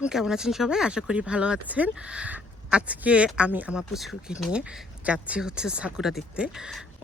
আলাইকুম, কেমন আছেন সবাই? আশা করি ভালো আছেন। আজকে আমি আমার পুচকুকে নিয়ে যাচ্ছি হচ্ছে সাকুরা দেখতে।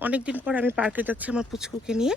অনেক দিন পর আমি পার্কে যাচ্ছি আমার পুচকুকে নিয়ে।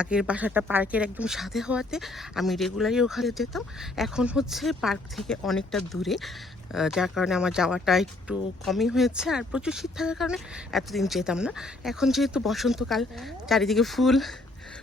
আগের বাসাটা পার্কের একদম সাথে হওয়াতে আমি রেগুলারই ওখানে যেতাম। এখন হচ্ছে পার্ক থেকে অনেকটা দূরে যার কারণে আমার যাওয়াটা একটু কমই হয়েছে আর প্রচুর শীত থাকার কারণে এতদিন যেতাম না। এখন যেহেতু বসন্তকাল, চারিদিকে ফুল,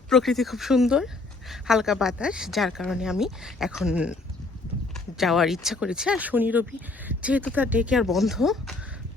প্রকৃতি খুব সুন্দর, হালকা বাতাস, যার কারণে আমি এখন যাওয়ার ইচ্ছা করেছে, আর শনি রবি যেহেতু তার ডেকে আর বন্ধ,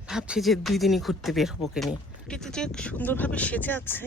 ভাবছি যে দুই দিনই ঘুরতে বের হব কে নিয়ে। এটি যে সুন্দরভাবে সেজে আছে,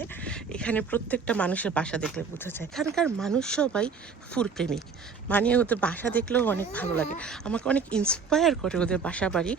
এখানে প্রত্যেকটা মানুষের বাসা দেখলে বোঝা যায়। এখানকার মানুষ সবাই ফুল প্রেমিক মানে ওদের বাসা দেখলেও অনেক ভালো লাগে। আমাকে অনেক ইন্সপায়ার করে ওদের বাসা বাড়ি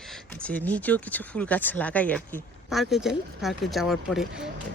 যে নিজেও কিছু ফুল গাছ লাগাই আর কি। পার্কে যাই, পার্কে যাওয়ার পরে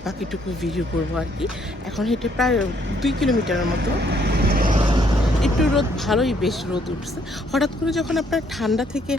বাকিটুকু ভিডিও করব আর কি। এখন হেঁটে প্রায় দুই কিলোমিটারের মতো একটু রোদ, ভালোই বেশ রোদ উঠছে। হঠাৎ করে যখন আপনার ঠান্ডা থেকে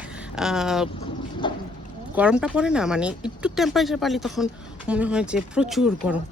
গরমটা পড়ে না মানে একটু টেম্পারেচার পালি তখন মনে হয় যে প্রচুর গরম।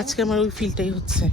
আজকে আমার ওই ফিলটাই হচ্ছে।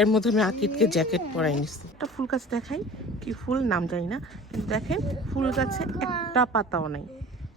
এর মধ্যে আমি আকিদকে জ্যাকেট পরাই নিচ্ছি একটা ফুল গাছ দেখাই, কি ফুল নাম জানি না, কিন্তু দেখেন ফুল গাছে একটা পাতাও নাই।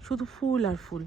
শুধু ফুল আর ফুল।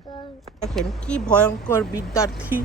দেখেন কি ভয়ঙ্কর বিদ্যার্থী।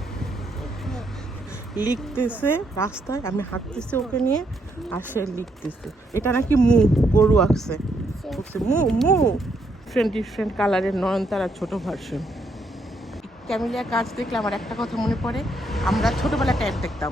লিখতেছে রাস্তায়, আমি হাঁটতেছি ওকে নিয়ে, আর সে লিখতেছে। এটা নাকি মু, গরু আঁকছে। মু মু। ডিফারেন্ট ডিফারেন্ট কালারের নয়নতারা ছোট ভার্সন ক্যামিলিয়া গাছ দেখলে আমার একটা কথা মনে পড়ে, আমরা ছোটবেলায় একটা অ্যাড দেখতাম,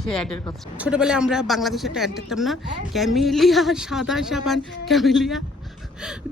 সেই অ্যাডের কথা। ছোটবেলায় আমরা বাংলাদেশে একটা অ্যাড দেখতাম না, ক্যামিলিয়া সাদা সাবান, ক্যামিলিয়া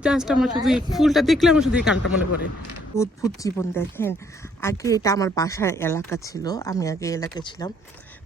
জাস্ট আমার শুধু ফুলটা দেখলে আমার শুধু এই গানটা মনে পড়ে। অদ্ভুত জীবন, দেখেন। আগে এটা আমার বাসার এলাকা ছিল, আমি আগে এলাকায় ছিলাম।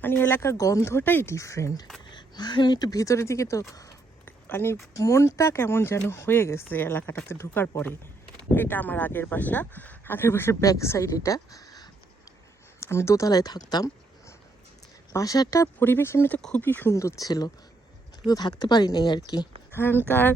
মানে এলাকার গন্ধটাই ডিফারেন্ট মানে একটু ভিতরের দিকে তো মানে মনটা কেমন যেন হয়ে গেছে এলাকাটাতে ঢোকার পরে। এটা আমার আগের বাসা, আগের বাসার ব্যাক সাইড এটা। আমি দোতলায় থাকতাম। বাসাটার পরিবেশ এমনিতে খুবই সুন্দর ছিল। কিন্তু থাকতে পারিনি আর কি। এখানকার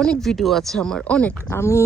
অনেক ভিডিও আছে আমার, অনেক। আমি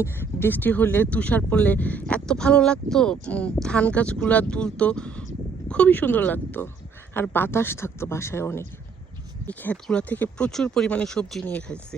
বৃষ্টি হলে, তুষার পড়লে এত ভালো লাগতো ধান গাছগুলা তুলতো, খুবই সুন্দর লাগতো। আর বাতাস থাকতো বাসায় অনেক। এই ক্ষেতগুলো থেকে প্রচুর পরিমাণে সবজি নিয়ে খাইছে।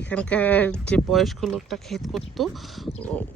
এখানকার যে বয়স্ক লোকটা ক্ষেত করতো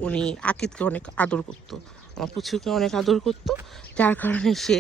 উনি আকিদকে অনেক আদর করতো, আমার পুচুকে অনেক আদর করতো, যার কারণে সে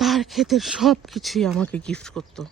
তার ক্ষেতের সব কিছুই আমাকে গিফট করতো।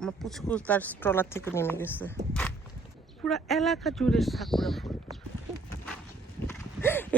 আমার পুচকু তার স্ট্রলার থেকে নেমে গেছে পুরো এলাকা জুড়ে সাকুরা ফুল।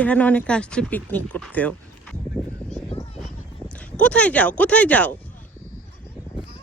এখানে অনেকে আসছে পিকনিক করতেও। কোথায় যাও কোথায় যাও?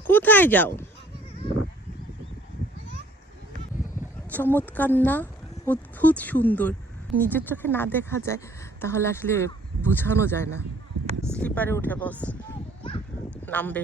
কোথায় যাও? চমৎকার না? অদ্ভুত সুন্দর। নিজের চোখে না দেখা যায় তাহলে আসলে বোঝানো যায় না। স্লিপারে উঠে বস। নামবে।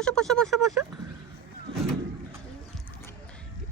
বসো বসো বসো বসো।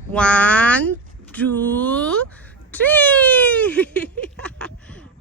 ওয়ান টু থ্রি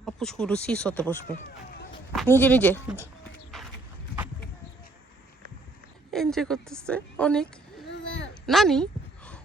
আপু শুরু শীষ হতে বসবে। নিজে নিজে। এনজয় করতেছে, অনেক। নানি,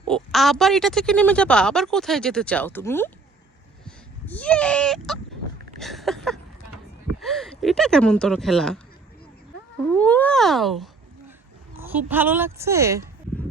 ও আবার এটা থেকে নেমে যাবা? আবার কোথায় যেতে চাও তুমি? ইয়ে এটা কেমন তোর খেলা? ওয়াও খুব ভালো লাগছে।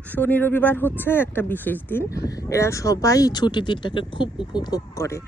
শনি রবিবার হচ্ছে একটা বিশেষ দিন। এরা সবাই ছুটি দিনটাকে খুব উপভোগ করে।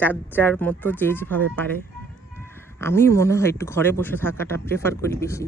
যার যার মতো যে যেভাবে পারে। আমি মনে হয় একটু ঘরে বসে থাকাটা প্রেফার করি বেশি।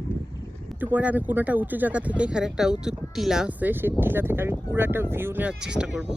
একটু পরে আমি কোনোটা উঁচু জায়গা থেকে এখানে একটা উঁচু টিলা আছে, সেই টিলা থেকে আমি পুরাটা ভিউ নেওয়ার চেষ্টা করব।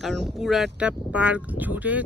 কারণ পুরাটা পার্ক জুড়ে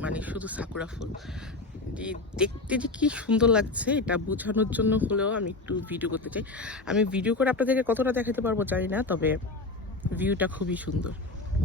মানে শুধু সাকুরা ফুল। যে দেখতে যে কি সুন্দর লাগছে, এটা বোঝানোর জন্য হলেও আমি একটু ভিডিও করতে চাই। আমি ভিডিও করে আপনাদেরকে কতটা দেখাতে পারব জানি না, তবে ভিউটা খুবই সুন্দর।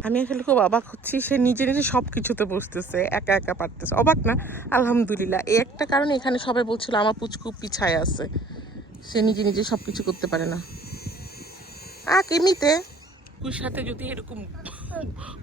আমি আসলে খুব অবাক হচ্ছি, সে নিজে নিজে সব কিছুতে বসতেছে, একা একা পারতেছে। অবাক না, আলহামদুলিল্লাহ। এই একটা কারণে এখানে সবাই বলছিল আমার পুচকু পিছায় আছে। সে নিজে নিজে সব কিছু করতে পারে না। আ এমনিতে সাথে যদি এরকম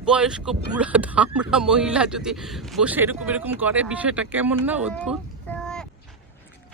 বয়স্ক বুড়া ধামরা মহিলা যদি বসে এরকম এরকম করে বিষয়টা কেমন না অদ্ভুত।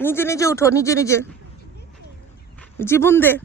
নিজে নিজে উঠো নিজে নিজে। জীবন দে।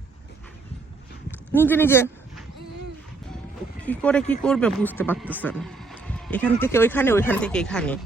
নিজে নিজে। কি করে কি করবে বুঝতে পারতেছে না এখান থেকে ওইখানে ওইখান থেকে এখানে।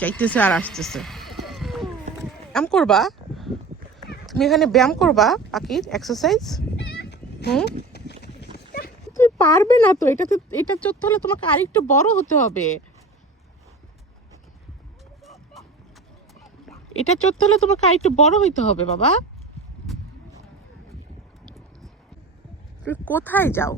যাইতেছে আর আসতেছে। ব্যায়াম করবা? তুমি এখানে ব্যায়াম করবা পাখির? এক্সারসাইজ হুম? পারবে না তো, এটাতে, এটা চড়তে হলে তোমাকে আরেকটু বড় হতে হবে। এটা চড়তে হলে তোমাকে আরেকটু বড় হইতে হবে, বাবা। তুমি কোথায় যাও?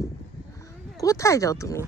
কোথায় যাও তুমি?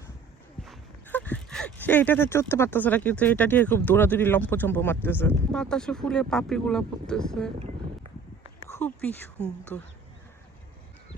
সে এটাতে চড়তে পারতেছে না, কিন্তু এটা নিয়ে খুব দৌড়াদৌড়ি, লম্পচম্প মারতেছে। বাতাসে ফুলের পাপড়িগুলা পড়তেছে। খুবই সুন্দর।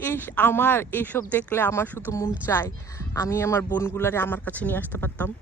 এই আমার, এইসব দেখলে আমার শুধু মন চায়। আমি আমার বোনগুলারে আমার কাছে নিয়ে আসতে পারতাম।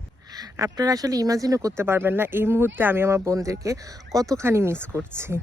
আপনারা আসলে ইমাজিনও করতে পারবেন না, এই মুহূর্তে আমি আমার বোনদেরকে কতখানি মিস করছি।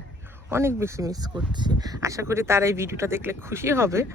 অনেক বেশি মিস করছি। আশা করি তারা এই ভিডিওটা দেখলে খুশি হবে।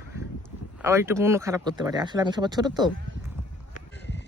আবার একটু মনও খারাপ করতে পারে। আসলে আমি সবার ছোটো তো।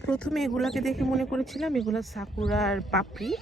প্রথমে এগুলাকে দেখে মনে করেছিলাম, এগুলো সাকুরার পাপড়ি।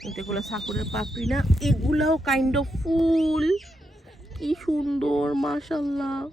কিন্তু এগুলো সাকুরের পাপড়ি না, এগুলাও কাইন্ড অফ ফুল। কি সুন্দর মাশাল্লাহ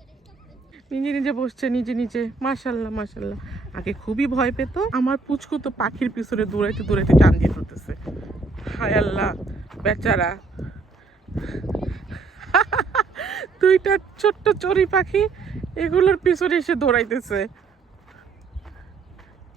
নিজে নিজে বসছে নিজে নিজে। মাশাল্লাহ মাশাল্লাহ আগে খুবই ভয় পেত। আমার পুচকু তো পাখির পিছনে দৌড়াইতে দৌড়াইতে টান দিয়ে ধরতেছে। হায় আল্লাহ বেচারা। দুইটা ছোট্ট চড়ি পাখি এগুলোর পিছনে এসে দৌড়াইতেছে।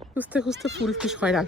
খুঁজতে খুঁজতে ফুল ফিস হয়রান।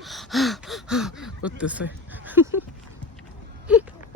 করতেছে।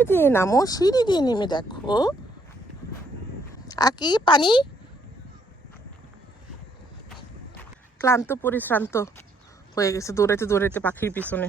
দিয়ে নামো সিঁড়ি দিয়ে নেমে দেখো। আকি, পানি? ক্লান্ত, পরিশ্রান্ত হয়ে গেছে। দৌড়াইতে দৌড়াইতে পাখির পিছনে।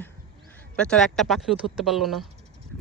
বেচারা একটা পাখিও ধরতে পারল না।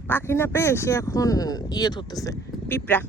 পাখি না পেয়ে সে এখন ইয়ে ধরতেছে, পিঁপড়া।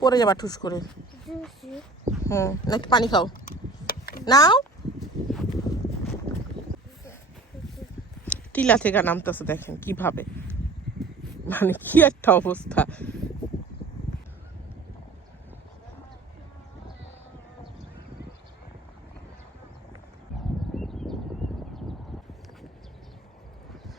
পরে যাবা ঠুস করে। হুম একটু পানি খাও? নাও। টিলা থেকে নামতেছে, দেখেন কীভাবে। মানে কি একটা অবস্থা।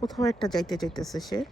কোথাও একটা যাইতে চাইতেছে সে।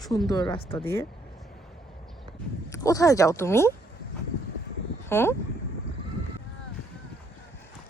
সুন্দর রাস্তা দিয়ে। কোথায় যাও তুমি? হুম?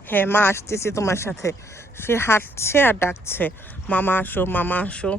হ্যাঁ মা আসতেছে তোমার সাথে। সে হাঁটছে আর ডাকছে, মামা আসো মামা আসো।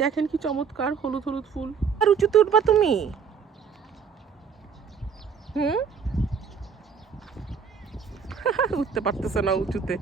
দেখেন কি চমৎকার হলুদ হলুদ ফুল। আর উঁচুতে উঠবা তুমি? হুম? উঠতে পারতেছে না উঁচুতে।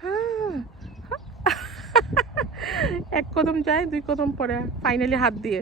হ্যাঁ। এক কদম যায়, দুই কদম পরে ফাইনালি হাত দিয়ে।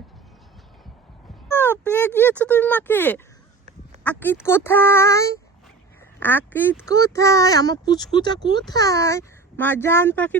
পেয়ে গিয়েছো তুমি মাকে। আকিত কোথায়? আকিত কোথায়? আমার পুচকুচা কোথায়? মা জান পাখি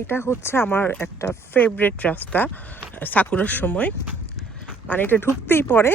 এটা হচ্ছে আমার একটা ফেভারিট রাস্তা, সাকুরার সময়। মানে এটা ঢুকতেই পরে,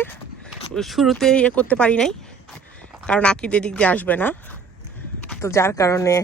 শুরুতে ইয়ে করতে পারি নাই, কারণ আকিদ এদিক দিয়ে আসবে না। তো যার কারণে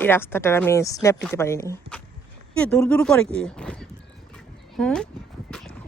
এই রাস্তাটার আমি স্ন্যাপ নিতে পারিনি কি দূর দূর করে কি? হুম?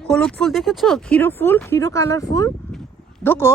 হলুদ ফুল দেখেছ? ক্ষীর ফুল, ক্ষীর কালার ফুল? দোকো?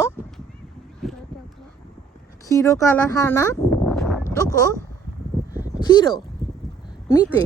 ক্ষীর কালার হ্যাঁ না? দোকো? ক্ষীর? মিতে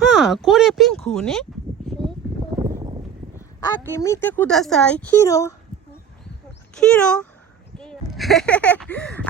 হ্যাঁ করে পিঙ্কু নে। আকে মিতে কুদাসাই ক্ষীর। ক্ষীর।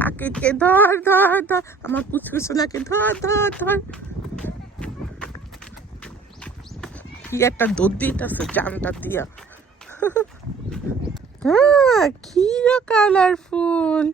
আকিকে ধর ধর ধর, আমার পুচকু সোনাকে ধর ধর ধর। কি একটা দদ্দিট আছে জানটা দিয়া। হ্যাঁ ক্ষীর কালারফুল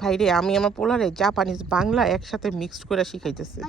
ভাইরে আমি আমার পোলারে জাপানিজ বাংলা একসাথে মিক্সড করে শিখাইতেছি।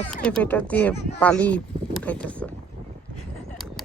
এক্সকেভেটর দিয়ে বালি উঠাইতেছে।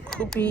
খুবই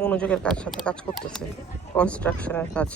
মনোযোগের কাজ সাথে কাজ করতেছে। কনস্ট্রাকশনের কাজ।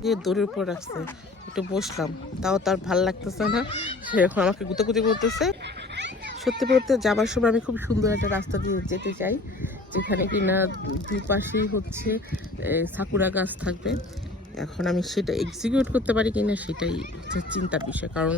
দিয়ে দড়ির উপর রাখছে। একটু বসলাম। তাও তার ভালো লাগতেছে না। সে এখন আমাকে গুতাগুতি করতেছে। সত্যি বলতে যাবার সময় আমি খুব সুন্দর একটা রাস্তা দিয়ে যেতে চাই। যেখানে কিনা দুই পাশেই হচ্ছে সাকুরা গাছ থাকবে। এখন আমি সেটা এক্সিকিউট করতে পারি কিনা সেটাই হচ্ছে চিন্তার বিষয়, কারণ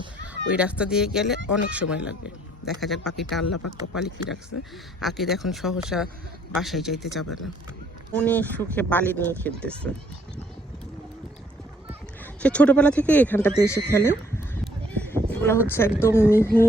ওই রাস্তা দিয়ে গেলে অনেক সময় লাগবে। দেখা যাক পাখিটা আল্লাহ পাক কপালে কি রাখছে। আকিদ এখন সহসা বাসায় যাইতে যাবে না। উনি সুখে বালি নিয়ে খেলতেছে। সে ছোটোবেলা থেকে এখানটাতে এসে খেলে। এগুলো হচ্ছে একদম মিহি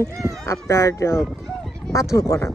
আপনার পাথর করা।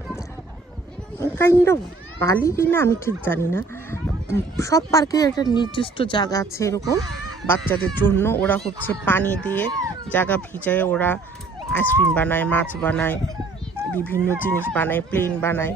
কাইন্ড অফ বালি কিনা আমি ঠিক জানি না। সব পার্কে একটা নির্দিষ্ট জায়গা আছে এরকম বাচ্চাদের জন্য। ওরা হচ্ছে পানি দিয়ে জায়গা ভিজায়, ওরা আইসক্রিম বানায়, মাছ বানায়, বিভিন্ন জিনিস বানায়, প্লেন বানায়,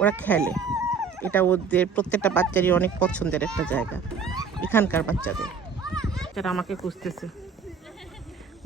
ওরা খেলে। এটা ওদের প্রত্যেকটা বাচ্চারই অনেক পছন্দের একটা জায়গা, এখানকার বাচ্চাদের। যারা আমাকে খুঁজতেছে।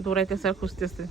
দৌড়াইতেছে আর খুঁজতেছে।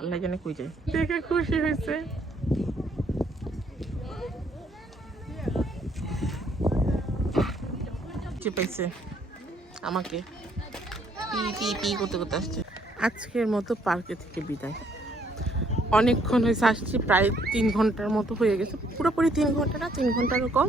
আল্লাহ জানে কই যায়। দেখে খুশি হয়েছে। যে পাইছে আমাকে। করতে করতে আসছে। আজকের মতো পার্কে থেকে বিদায়। অনেকক্ষণ হয়েছে, আসছি প্রায় তিন ঘণ্টার মতো হয়ে গেছে। পুরোপুরি তিন ঘণ্টা না, তিন ঘন্টারও কম।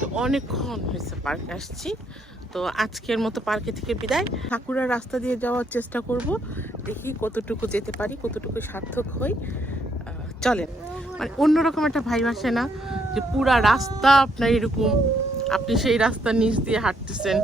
তো অনেকক্ষণ হয়েছে পার্কে আসছি। তো আজকের মতো পার্কে থেকে বিদায়। ঠাকুরার রাস্তা দিয়ে যাওয়ার চেষ্টা করব। দেখি কতটুকু যেতে পারি, কতটুকু সার্থক হই। চলেন। মানে অন্যরকম একটা ভাই আসে না যে পুরা রাস্তা আপনার এরকম আপনি সেই রাস্তার নিচ দিয়ে হাঁটতেছেন।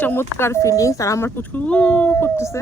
চমৎকার ফিলিংস আর আমার পুচকু উ করতেছে।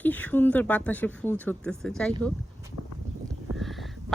কি সুন্দর বাতাসে ফুল ঝরতেছে, যাই হোক।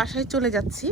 বাসায় চলে যাচ্ছি।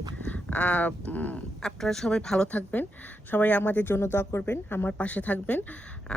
আপনারা সবাই ভালো থাকবেন। সবাই আমাদের জন্য দোয়া করবেন, আমার পাশে থাকবেন।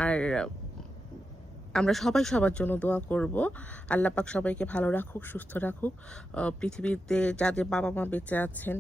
আর, আমরা সবাই সবার জন্য দোয়া করব। আল্লাহ পাক সবাইকে ভালো রাখুক, সুস্থ রাখুক। পৃথিবীতে যাদের বাবা মা বেঁচে আছেন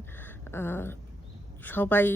সবাই,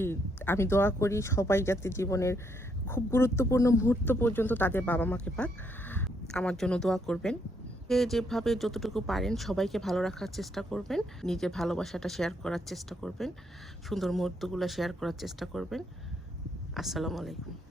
আমি দোয়া করি সবাই যাতে জীবনের খুব গুরুত্বপূর্ণ মুহূর্ত পর্যন্ত তাদের বাবা মাকে পাক। আমার জন্য দোয়া করবেন। যেভাবে যতটুকু পারেন সবাইকে ভালো রাখার চেষ্টা করবেন। নিজের ভালোবাসাটা শেয়ার করার চেষ্টা করবেন। সুন্দর মুহূর্তগুলো শেয়ার করার চেষ্টা করবেন। আসসালামু আলাইকুম।